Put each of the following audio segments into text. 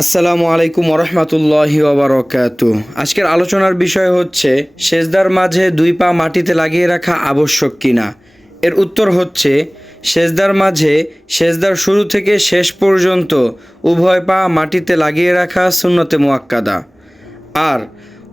আসসালামু আলাইকুম ওরহমতুল্লাহি ওবরকাতু। আজকের আলোচনার বিষয় হচ্ছে, সেজদার মাঝে দুই পা মাটিতে লাগিয়ে রাখা আবশ্যক কিনা? এর উত্তর হচ্ছে, সেজদার মাঝে সেজদার শুরু থেকে শেষ পর্যন্ত উভয় পা মাটিতে লাগিয়ে রাখা সুন্নতে মুয়াক্কাদা। আর,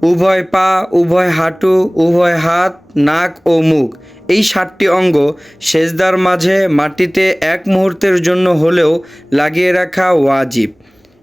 উভয় পা, উভয় হাঁটু, উভয় হাত, নাক ও মুখ, এই সাতটি অঙ্গ সেজদার মাঝে মাটিতে এক মুহূর্তের জন্য হলেও লাগিয়ে রাখা ওয়াজিব।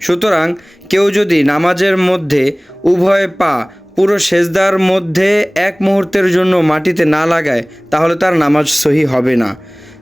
সুতরাং কেউ যদি নামাজের মধ্যে উভয় পা পুরো সেজদার মধ্যে এক মুহূর্তের জন্য মাটিতে না লাগায়, তাহলে তার নামাজ সহি হবে না।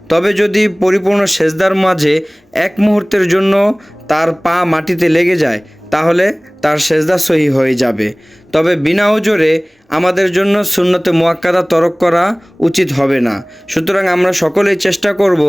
তবে যদি পরিপূর্ণ সেজদার মাঝে এক মুহূর্তের জন্য তার পা মাটিতে লেগে যায়, তাহলে তার সেজদা সহি হয়ে যাবে। তবে বিনা ওজোরে আমাদের জন্য সুন্নতে মোয়াক্কাদা তরক করা উচিত হবে না। সুতরাং আমরা সকলেই চেষ্টা করব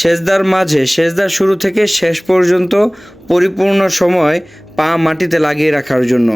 সেজদার মাঝে সেজদার শুরু থেকে শেষ পর্যন্ত পরিপূর্ণ সময় পা মাটিতে লাগিয়ে রাখার জন্য,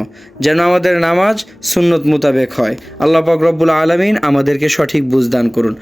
যেন আমাদের নামাজ সুন্নত মোতাবেক হয়। আল্লাহ রব্বুল আলমিন আমাদেরকে সঠিক বুঝদান করুন।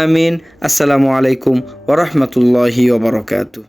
আমিন। আসসালামু আলাইকুম ওরহমতুল্লাহি ওবরকাতু